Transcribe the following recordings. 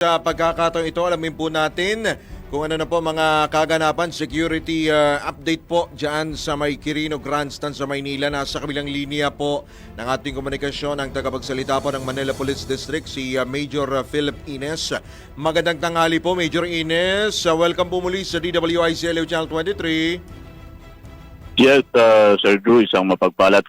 Sa pagkakataon ito, alamin po natin kung ano na po mga kaganapan, security uh, update po dyan sa may Quirino Grandstand sa Maynila. Nasa kabilang linya po ng ating komunikasyon ang tagapagsalita po ng Manila Police District, si uh, Major uh, Philip Ines. Magandang tanghali po, Major Ines. Uh, welcome po muli sa DWICLU Channel 23. Yes, uh, Sir Drew, isang mapagpalat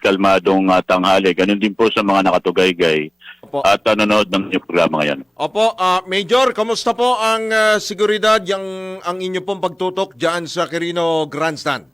kalmadong uh, tanghali. Ganun din po sa mga nakatugaygay Opo. at nanonood ng inyong programa ngayon. Opo, uh, Major, kamusta po ang uh, seguridad, yung, ang inyo pong pagtutok dyan sa Quirino Grandstand?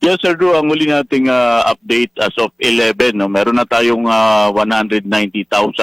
Yes, Sir Drew, ang muli nating uh, update as of 11, no, meron na tayong uh, 190,000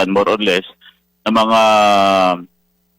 more or less na mga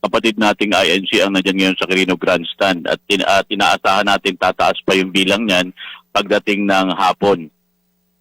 kapatid nating INC ang nandiyan ngayon sa Quirino Grandstand at tin- uh, tinaasahan natin tataas pa yung bilang niyan pagdating ng hapon.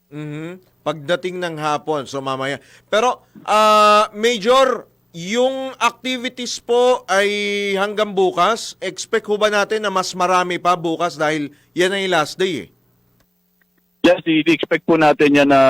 Mhm. Pagdating ng hapon, so mamaya. Pero, ah, Major, yung activities po ay hanggang bukas. Expect ho ba natin na mas marami pa bukas dahil yan ay last day eh? Yes, i-expect po natin yan na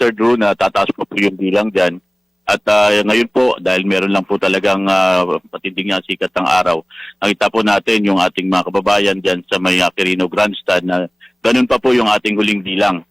Sir Drew na tataas po po yung bilang dyan. At ah, ngayon po, dahil meron lang po talagang uh, patinding nga sikat ng araw, nakita po natin yung ating mga kababayan dyan sa may uh, Quirino Grandstand na ganun pa po yung ating huling bilang.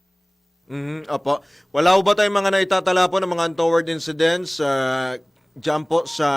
Mhm, Opo. Wala ba tayong mga naitatala po ng mga untoward incidents uh, dyan po sa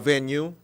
venue?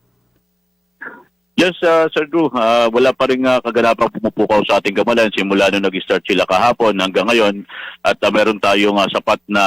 Yes, uh, Sir Drew, ah, wala pa rin uh, kaganapang pumupukaw sa ating gamalan simula nung nag-start sila kahapon hanggang ngayon at ah, meron tayong ah, sapat na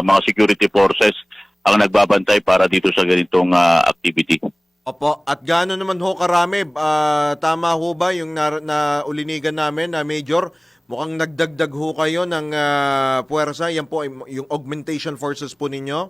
mga security forces ang nagbabantay para dito sa ganitong ah, activity. Opo, at gaano naman ho karami? Ah, tama ho ba yung na, na ulinigan namin na Major? Mukhang nagdagdag ho kayo ng ah, puwersa. Yan po yung augmentation forces po ninyo?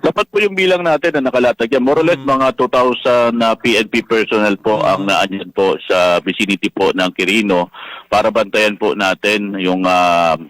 Dapat po yung bilang natin na nakalatag yan. More or less Mm. mga 2,000 na PNP personnel po Mm. ang naanyan po sa vicinity po ng Quirino para bantayan po natin yung uh,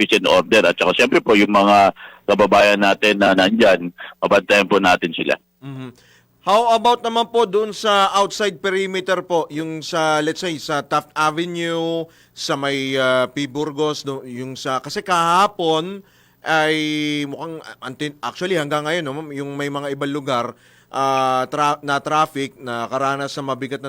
peace and order. At saka siyempre po yung mga kababayan natin na nandyan, mabantayan po natin sila. Mhm. How about naman po doon sa outside perimeter po, yung sa, let's say, sa Taft Avenue, sa may ah, P. Burgos, no, yung sa, kasi kahapon ay mukhang, antin, actually hanggang ngayon, no, yung may mga ibang lugar ah, tra- na traffic, na karanas sa mabigat na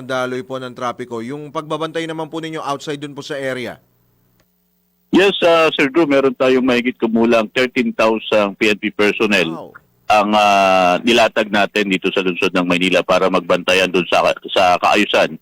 daloy po ng trapiko, yung pagbabantay naman po ninyo outside doon po sa area. Yes, uh, Sir Drew, meron tayong mahigit kumulang 13,000 PNP personnel. Wow. Ang ah, nilatag natin dito sa lungsod ng Maynila para magbantayan doon sa sa kaayusan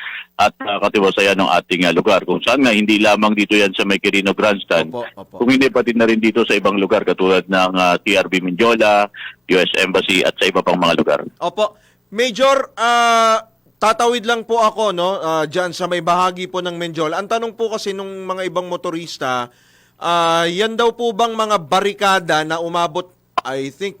at uh, katiwasayan ng ating ah, lugar. Kung saan nga hindi lamang dito yan sa May Quirino Grandstand, Opo, opo. kung hindi pati na rin dito sa ibang lugar katulad ng ah, TRB Mindiola, US Embassy at sa iba pang mga lugar. Opo. Major, ah, tatawid lang po ako no ah, diyan sa may bahagi po ng Menjol. Ang tanong po kasi nung mga ibang motorista, ah, yan daw po bang mga barikada na umabot I think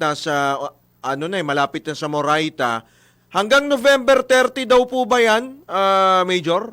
nasa ano na eh, malapit na sa Moraita. Hanggang November 30 daw po ba yan, ah, Major?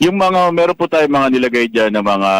Yung mga, meron po tayong mga nilagay dyan na mga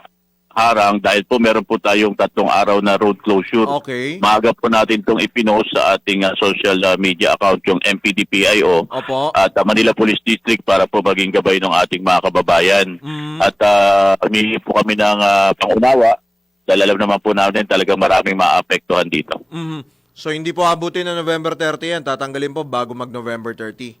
harang dahil po meron po tayong tatlong araw na road closure. Okay. Maaga po natin itong ipinost sa ating ah, social ah, media account, yung MPDPIO Opo. at ah, Manila Police District para po maging gabay ng ating mga kababayan. Mm. At uh, humingi po kami ng ah, pangunawa dahil alam naman po natin talagang maraming maapektuhan dito. Mhm. So hindi po abutin na November 30 yan, tatanggalin po bago mag-November 30.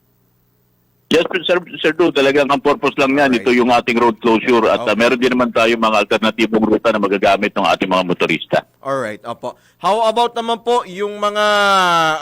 Yes, Sir, Sir Du, talagang ang purpose lang yan, Alright. ito yung ating road closure at ah, Okay. meron din naman tayo mga alternatibong ruta na magagamit ng ating mga motorista. Alright, opo. How about naman po yung mga,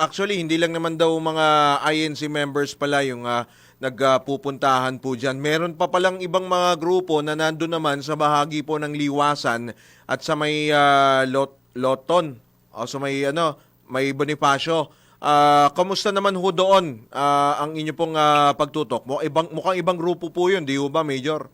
actually hindi lang naman daw mga INC members pala yung ah, nagpupuntahan po dyan. Meron pa palang ibang mga grupo na nandun naman sa bahagi po ng Liwasan at sa may ah, lot, Loton o sa may ano, may Bonifacio. Ah, kamusta naman ho doon ah, ang inyo pong ah, pagtutok? Mukhang ibang, mukhang ibang grupo po yun, di ba, Major?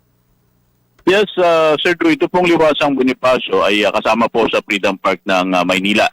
Yes, uh, Sir Drew, ito pong liwasang Bonifacio ay uh, kasama po sa Freedom Park ng uh, Maynila.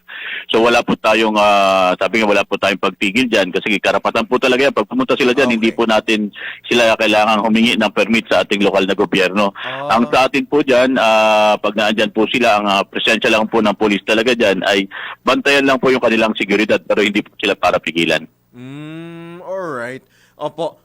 So wala po tayong, uh, sabi nga wala po tayong pagpigil dyan kasi karapatan po talaga yan. Pag pumunta sila dyan, Okay. hindi po natin sila kailangan humingi ng permit sa ating lokal na gobyerno. Ah. Ang sa atin po dyan, uh, pag naandyan po sila, ang uh, presensya lang po ng polis talaga dyan ay bantayan lang po yung kanilang seguridad pero hindi po sila para pigilan. Mm, alright. Opo.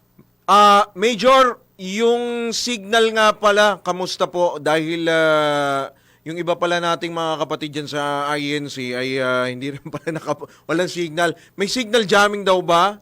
Ah, Major, yung signal nga pala, kamusta po? Dahil ah, yung iba pala nating mga kapatid dyan sa INC ay ah, hindi rin pala naka, walang signal. May signal jamming daw ba?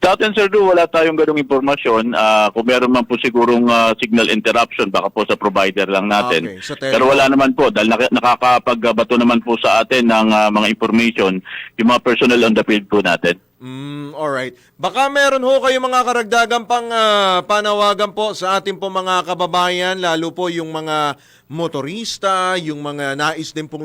Sa atin, Sir Drew, wala tayong ganong informasyon. Ah, kung meron man po sigurong ah, signal interruption, baka po sa provider lang natin. Okay, sa Pero wala naman po, dahil nak- nakakapagbato naman po sa atin ng ah, mga information, yung mga personnel on the field po natin. Mm, alright. Baka meron ho kayo mga karagdagan pang ah, panawagan po sa ating po mga kababayan, lalo po yung mga motorista, yung mga nais din pong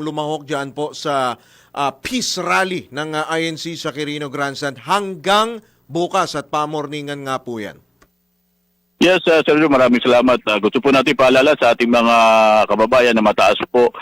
lumahok dyan po sa ah, Peace Rally ng ah, INC sa Quirino Grandstand hanggang bukas at pamorningan nga po yan. Yes, uh, Drew, maraming salamat. Ah, gusto po natin paalala sa ating mga kababayan na mataas po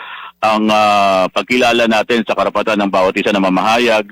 ang ah, pagkilala natin sa karapatan ng bawat isa na mamahayag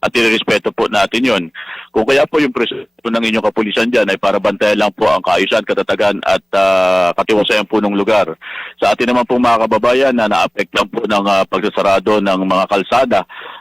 at irerespeto po natin yon. Kung kaya po yung presidente ng inyong kapulisan dyan ay para bantayan lang po ang kaayusan, katatagan at uh, katiwasayan po ng lugar. Sa atin naman po mga kababayan na naapektan po ng ah, pagsasarado ng mga kalsada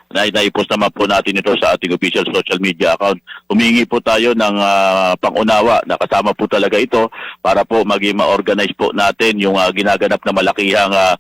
na inaipos naman po natin ito sa ating official social media account. Humingi po tayo ng ah, pangunawa na kasama po talaga ito para po maging ma-organize po natin yung ah, ginaganap na malakihang uh,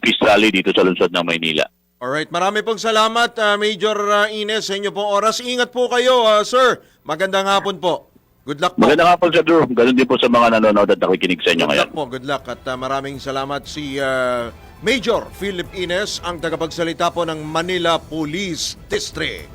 peace rally dito sa lungsod ng Maynila. Alright, marami pong salamat ah, Major ah, Ines sa inyo pong oras. Ingat po kayo, ah, sir. Magandang hapon po. Good luck po. Maganda nga po, Sir Drew. Ganun din po sa mga nanonood at nakikinig sa inyo Good ngayon. luck po, good luck. At uh, maraming salamat si uh, Major Philip Ines, ang tagapagsalita po ng Manila Police District.